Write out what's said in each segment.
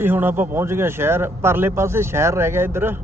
ਜੀ ਹੁਣ ਆਪਾਂ ਪਹੁੰਚ ਗਏ ਸ਼ਹਿਰ, ਪਰਲੇ ਪਾਸੇ ਸ਼ਹਿਰ ਰਹਿ ਗਿਆ ਇੱਧਰ,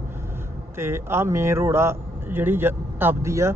ਤੇ ਆ ਮੇਨ ਰੋਡ ਆ ਜਿਹੜੀ ਜ- ਟੱਪਦੀ ਆ,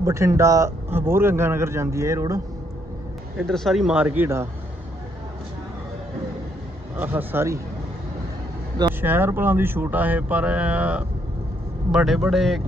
ਬਠਿੰਡਾ ਹਬੋਰ ਗੰਗਾ ਨਗਰ ਜਾਂਦੀ ਹੈ ਇਹ ਰੋਡ ਇੱਧਰ ਸਾਰੀ ਮਾਰਕੀਟ ਆ। ਆਹ ਸਾਰੀ। ਸ਼ਹਿਰ ਭਲਾਂ ਦੀ ਛੋਟਾ ਹੈ ਪਰ ਬੜੇ ਬੜੇ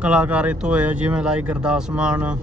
ਕਲਾਕਾਰ ਇੱਥੋਂ ਹੋਏ ਆ, ਜਿਵੇਂ ਲਾਈ ਗੁਰਦਾਸ ਮਾਨ,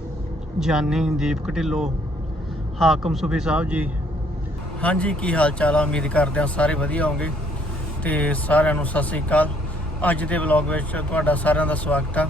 ਜਾਨੀ ਦੀਪਕ ਢਿੱਲੋਂ ਹਾਕਮ ਸੁਫੀ ਸਾਹਿਬ ਜੀ। ਹਾਂਜੀ, ਕੀ ਹਾਲ ਚਾਲ ਆ? ਉਮੀਦ ਕਰਦੇ ਹਾਂ ਸਾਰੇ ਵਧੀਆ ਹੋਵੋਗੇ ਤੇ ਸਾਰਿਆਂ ਨੂੰ ਸਤਿ ਸ੍ਰੀ ਅਕਾਲ। ਅੱਜ ਦੇ ਵਲੌਗ ਵਿੱਚ ਤੁਹਾਡਾ ਸਾਰਿਆਂ ਦਾ ਸਵਾਗਤ ਆ।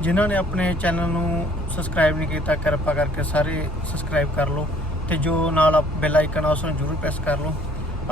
ਜਿਨ੍ਹਾਂ ਨੇ ਆਪਣੇ ਚੈਨਲ ਨੂੰ ਸਬਸਕ੍ਰਾਈਬ ਨਹੀਂ ਕੀਤਾ, ਕਿਰਪਾ ਕਰਕੇ ਸਾਰੇ ਸਬਸਕ੍ਰਾਈਬ ਕਰ ਲਓ ਤੇ ਜੋ ਨਾਲ ਬੈਲ ਆਈਕਨ ਆ, ਉਸ ਨੂੰ ਜ਼ਰੂਰ ਪ੍ਰੈਸ ਕਰ ਲਓ।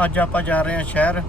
ਅੱਜ ਆਪਾਂ ਜਾ ਰਹੇ ਹਾਂ ਸ਼ਹਿਰ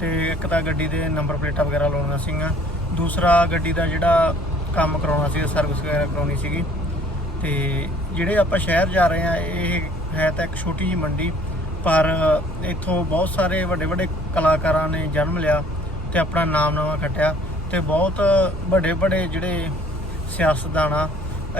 ਤੇ ਇੱਕ ਤਾਂ ਗੱਡੀ ਦੇ ਨੰਬਰ ਪਲੇਟਾਂ ਵਗੈਰਾ ਲਾਉਣੀਆਂ ਸੀਗੀਆਂ। ਦੂਸਰਾ ਗੱਡੀ ਦਾ ਜਿਹੜਾ ਕੰਮ ਕਰਾਉਣਾ ਸੀ ਸਰਵਿਸ ਵਗੈਰਾ ਕਰਾਉਣੀ ਸੀਗੀ। ਤੇ ਜਿਹੜੇ ਆਪਾਂ ਸ਼ਹਿਰ ਜਾ ਰਹੇ ਆ ਇਹ ਹੈ ਤਾਂ ਇੱਕ ਛੋਟੀ ਜਿਹੀ ਮੰਡੀ ਪਰ ਇੱਥੋਂ ਬਹੁਤ ਸਾਰੇ ਵੱਡੇ ਵੱਡੇ ਕਲਾਕਾਰਾਂ ਨੇ ਜਨਮ ਲਿਆ ਤੇ ਆਪਣਾ ਨਾਮ ਨਵਾਂ ਖੱਟਿਆ ਤੇ ਬਹੁਤ ਵੱਡੇ ਵੱਡੇ ਜਿਹੜੇ ਸਿਆਸਤਦਾਨ ਆ,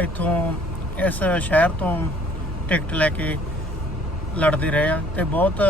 ਇੱਥੋਂ ਇਸ ਸ਼ਹਿਰ ਤੋਂ ਟਿਕਟ ਲੈ ਕੇ ਲੜਦੇ ਰਹੇ ਆ ਤੇ ਬਹੁਤ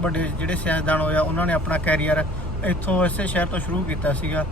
ਵੱਡੇ ਜਿਹੜੇ ਸਿਆਸਤਦਾਨ ਹੋਇਆ ਉਹਨਾਂ ਨੇ ਆਪਣਾ ਕੈਰੀਅਰ ਇੱਥੋਂ ਇਸੇ ਸ਼ਹਿਰ ਤੋਂ ਸ਼ੁਰੂ ਕੀਤਾ ਸੀਗਾ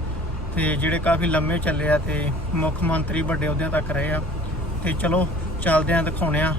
ਤੇ ਜਿਹੜੇ ਕਾਫੀ ਲੰਮੇ ਚੱਲੇ ਆ ਤੇ ਮੁੱਖ ਮੰਤਰੀ ਵੱਡੇ ਅਹੁਦਿਆਂ ਤੱਕ ਰਹੇ ਆ। ਤੇ ਚਲੋ, ਚੱਲਦੇ ਆਂ ਦਿਖਾਉਣੇ ਆ।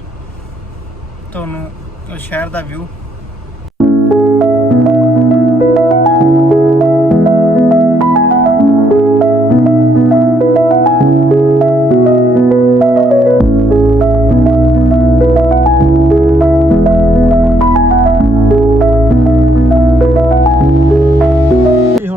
ਤੁਹਾਨੂੰ ਸ਼ਹਿਰ ਦਾ ਵਿਊ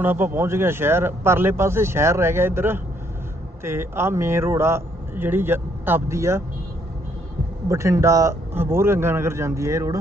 ਆਪਾਂ ਪਹੁੰਚ ਗਏ ਸ਼ਹਿਰ। ਪਰਲੇ ਪਾਸੇ ਸ਼ਹਿਰ ਰਹਿ ਗਿਆ ਇੱਧਰ। ਤੇ ਆ ਮੇਨ ਰੋਡ ਆ, ਜਿਹੜੀ ਜ- ਟੱਪਦੀ ਆ। ਬਠਿੰਡਾ ਹਬੋਰ ਗੰਗਾ ਨਗਰ ਜਾਂਦੀ ਹੈ ਇਹ ਰੋਡ।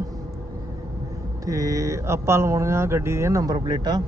ਤੇ ਆਪਾਂ ਲਵਾਉਣੀਆਂ ਗੱਡੀ ਦੀਆਂ ਨੰਬਰ ਪਲੇਟਾਂ।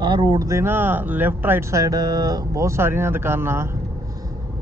ਆ ਰੋਡ ਦੇ ਨਾ ਲੈਫਟ ਰਾਈਟ ਸਾਈਡ ਬਹੁਤ ਸਾਰੀਆਂ ਦੁਕਾਨਾਂ,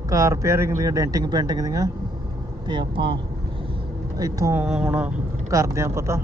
ਕਾਰ ਰਿਪੇਅਰਿੰਗ ਦੀਆਂ ਡੈਂਟਿੰਗ ਪੇਂਟਿੰਗ ਦੀਆਂ। ਤੇ ਆਪਾਂ ਇੱਥੋਂ ਹੁਣ ਕਰਦੇ ਆ ਪਤਾ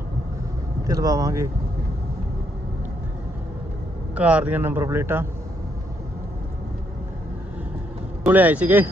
ਤੇ ਲਵਾਵਾਂਗੇ। ਕਾਰ ਦੀਆਂ ਨੰਬਰ ਪਲੇਟਾਂ। ਉਹ ਆਏ ਸੀਗੇ।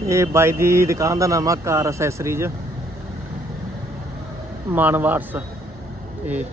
ਤੇ ਬਾਈ ਦੀ ਦੁਕਾਨ ਦਾ ਨਾਮ ਆ ਕਾਰ ਅਸੈਸਰੀਜ਼ ਮਾਨਵਾਰਸ ਤੇ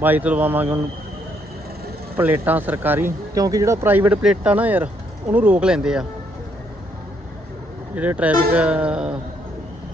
ਬਾਈ ਤੋਂ ਲਵਾਵਾਂਗੇ ਹੁਣ ਪਲੇਟਾਂ ਸਰਕਾਰੀ, ਕਿਉਂਕਿ ਜਿਹੜਾ ਪ੍ਰਾਈਵੇਟ ਪਲੇਟਾਂ ਨਾ ਯਾਰ, ਉਹਨੂੰ ਰੋਕ ਲੈਂਦੇ ਆ। ਜਿਹੜੇ ਟ੍ਰੈਫਿਕ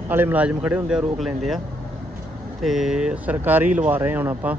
ਵਾਲੇ ਮੁਲਾਜ਼ਮ ਖੜੇ ਹੁੰਦੇ ਆ, ਰੋਕ ਲੈਂਦੇ ਆ। ਤੇ ਸਰਕਾਰੀ ਲਵਾ ਰਹੇ ਹੁਣ ਆਪਾਂ।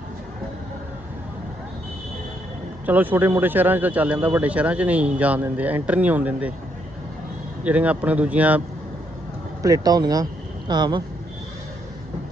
ਚਲੋ ਛੋਟੇ ਮੋਟੇ ਸ਼ਹਿਰਾਂ 'ਚ ਤਾਂ ਚੱਲ ਜਾਂਦਾ, ਵੱਡੇ ਸ਼ਹਿਰਾਂ 'ਚ ਨਹੀਂ ਜਾਣ ਦਿੰਦੇ ਐਂਟਰ ਨਹੀਂ ਹੋਣ ਦਿੰਦੇ। ਜਿਹੜੀਆਂ ਆਪਣੇ ਦੂਜੀਆਂ ਪਲੇਟਾਂ ਹੁੰਦੀਆਂ, ਆਮ।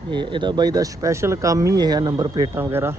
ਇਹ, ਇਹਦਾ ਬਾਈ ਦਾ ਸਪੈਸ਼ਲ ਕੰਮ ਹੀ ਇਹ ਹੈ ਨੰਬਰ ਪਲੇਟਾਂ ਵਗੈਰਾ।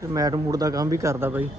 ਤੇ ਮੈਟ ਮੂਡ ਦਾ ਕੰਮ ਵੀ ਕਰਦਾ ਬਾਈ।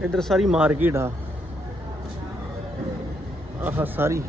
ਇੱਧਰ ਸਾਰੀ ਮਾਰਕੀਟ ਆ। ਆਹ ਸਾਰੀ।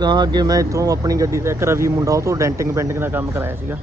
ਗਾਂ ਅੱਗੇ ਮੈਂ ਇੱਥੋਂ ਆਪਣੀ ਗੱਡੀ ਦਾ ਇੱਕ ਰਵੀ ਮੁੰਡਾ, ਉਹ ਤੋਂ ਡੈਂਟਿੰਗ ਪੈਂਟਿੰਗ ਦਾ ਕੰਮ ਕਰਾਇਆ ਸੀਗਾ।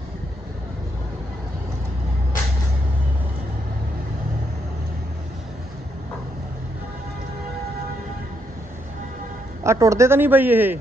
ਆ ਟੁੱਟਦੇ ਤਾਂ ਨਹੀਂ ਬਾਈ ਇਹ?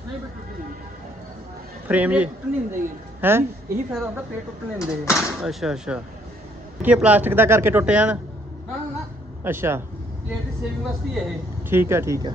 ਫਰੇਮ ਜੀ। ਟੁੱਟ ਨਹੀਂ ਹੁੰਦੇ ਹੈ ਇਹੀ ਫਾਇਦਾ ਹੁੰਦਾ ਪੇਟ ਟੁੱਟ ਨਹੀਂ ਹੁੰਦੇ ਅੱਛਾ ਅੱਛਾ। ਕੀ ਇਹ ਪਲਾਸਟਿਕ ਦਾ ਕਰਕੇ ਟੁੱਟ ਜਾਣ? ਨਾ ਨਾ ਨਾ। ਅੱਛਾ। ਪਲੇਟ ਦੀ ਸੇਵਿੰਗ ਵਾਸਤੇ ਇਹ। ਠੀਕ ਹੈ ਠੀਕ ਹੈ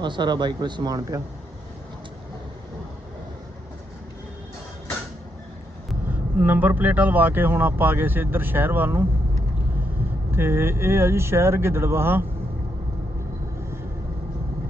ਆ ਸਾਰਾ ਬਾਈਕ ਵਿੱਚ ਸਮਾਨ ਪਿਆ। ਨੰਬਰ ਪਲੇਟਾਂ ਲਵਾ ਕੇ ਹੁਣ ਆਪਾਂ ਆ ਗਏ ਸੀ ਇੱਧਰ ਸ਼ਹਿਰ ਵੱਲ ਨੂੰ। ਤੇ ਇਹ ਆ ਜੀ ਸ਼ਹਿਰ ਗਿੱਦੜਬਾਹਾ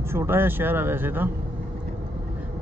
ਛੋਟਾ ਜਿਹਾ ਸ਼ਹਿਰ ਆ ਵੈਸੇ ਤਾਂ।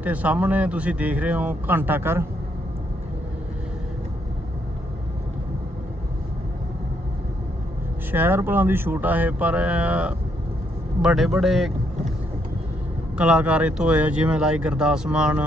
ਤੇ ਸਾਹਮਣੇ ਤੁਸੀਂ ਦੇਖ ਰਹੇ ਹੋ ਘੰਟਾ ਘਰ। ਸ਼ਹਿਰ ਭਲਾਂ ਦੀ ਛੋਟਾ ਹੈ, ਪਰ ਬੜੇ ਬੜੇ ਕਲਾਕਾਰ ਇੱਥੋਂ ਹੋਏ ਜਿਵੇਂ ਲਾਈ ਗੁਰਦਾਸ ਮਾਨ,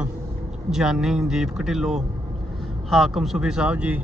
ਜਾਨੀ ਦੀਪਕ ਢਿੱਲੋਂ ਹਾਕਮ ਸੁਫੀ ਸਾਹਿਬ ਜੀ,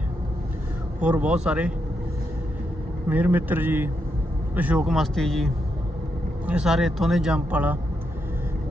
ਹੋਰ ਬਹੁਤ ਸਾਰੇ। ਮੀਰ ਮਿੱਤਰ ਜੀ, ਅਸ਼ੋਕ ਮਸਤੀ ਜੀ। ਇਹ ਸਾਰੇ ਇੱਥੋਂ ਦੇ ਜੰਪ ਵਾਲਾ।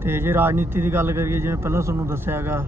ਤੇ ਜੇ ਰਾਜਨੀਤੀ ਦੀ ਗੱਲ ਕਰੀਏ, ਜਿਵੇਂ ਪਹਿਲਾਂ ਤੁਹਾਨੂੰ ਦੱਸਿਆਗਾ,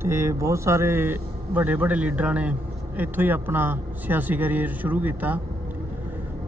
ਤੇ ਬਹੁਤ ਸਾਰੇ ਵੱਡੇ ਵੱਡੇ ਲੀਡਰਾਂ ਨੇ ਇੱਥੋਂ ਹੀ ਆਪਣਾ ਸਿਆਸੀ ਕੈਰੀਅਰ ਸ਼ੁਰੂ ਕੀਤਾ।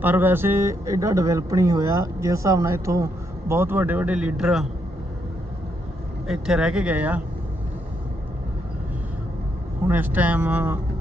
ਪਰ ਵੈਸੇ ਐਡਾ ਡਿਵੈਲਪ ਨਹੀਂ ਹੋਇਆ, ਜਿਸ ਹਿਸਾਬ ਨਾਲ ਇੱਥੋਂ ਬਹੁਤ ਵੱਡੇ ਵੱਡੇ ਲੀਡਰ ਇੱਥੇ ਰਹਿ ਕੇ ਗਏ ਆ। ਹੁਣ ਇਸ ਟਾਈਮ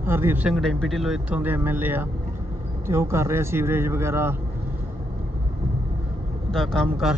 ਹਰਦੀਪ ਸਿੰਘ ਡੈਂਪੀ ਢਿੱਲੋਂ ਇੱਥੋਂ ਦੇ ਐਮਐਲਏ ਆ, ਤੇ ਉਹ ਕਰ ਰਿਹਾ ਸੀਵਰੇਜ ਵਗੈਰਾ। ਦਾ ਕੰਮ ਕਰ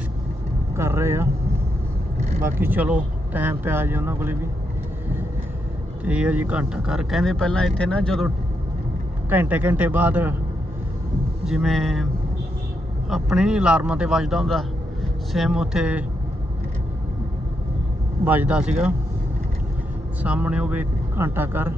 ਕਰ ਰਹੇ ਆ। ਬਾਕੀ ਚਲੋ ਟਾਈਮ ਪਿਆ ਜੀ ਉਹਨਾਂ ਕੋਲੇ ਵੀ। ਤੇ ਇਹ ਜੀ ਘੰਟਾ ਘਰ। ਕਹਿੰਦੇ ਪਹਿਲਾਂ ਇੱਥੇ ਨਾ ਜਦੋਂ ਘੰਟੇ ਘੰਟੇ ਬਾਅਦ ਜਿਵੇਂ ਆਪਣੇ ਨਹੀਂ ਅਲਾਰਮਾਂ ਤੇ ਵੱਜਦਾ ਹੁੰਦਾ ਸੇਮ ਉੱਥੇ ਵੱਜਦਾ ਸੀਗਾ। ਸਾਹਮਣੇ ਉਹ ਵੀ ਘੰਟਾ ਘਰ।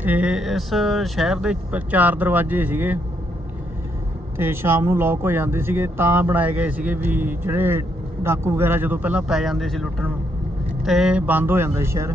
ਤੇ ਇਸ ਸ਼ਹਿਰ ਦੇ ਚਾਰ ਦਰਵਾਜ਼ੇ ਸੀਗੇ। ਤੇ ਸ਼ਾਮ ਨੂੰ ਲੌਕ ਹੋ ਜਾਂਦੇ ਸੀਗੇ, ਤਾਂ ਬਣਾਏ ਗਏ ਸੀਗੇ ਵੀ ਜਿਹੜੇ ਡਾਕੂ ਵਗੈਰਾ ਜਦੋਂ ਪਹਿਲਾਂ ਪੈ ਜਾਂਦੇ ਸੀ ਲੁੱਟਣ ਨੂੰ, ਤੇ ਬੰਦ ਹੋ ਜਾਂਦਾ ਸੀ ਸ਼ਹਿਰ।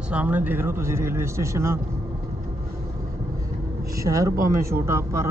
ਸਾਹਮਣੇ ਦੇਖ ਰਹੇ ਹੋ ਤੁਸੀਂ ਰੇਲਵੇ ਸਟੇਸ਼ਨ। ਆ ਸ਼ਹਿਰ ਭਾਵੇਂ ਛੋਟਾ, ਪਰ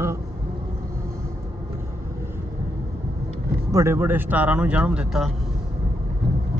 ਬੜੇ ਬੜੇ ਸਟਾਰਾਂ ਨੂੰ ਜਨਮ ਦਿੱਤਾ।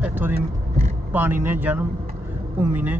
ਇੱਥੋਂ ਦੀ ਪਾਣੀ ਨੇ ਜਨਮ ਭੂਮੀ ਨੇ।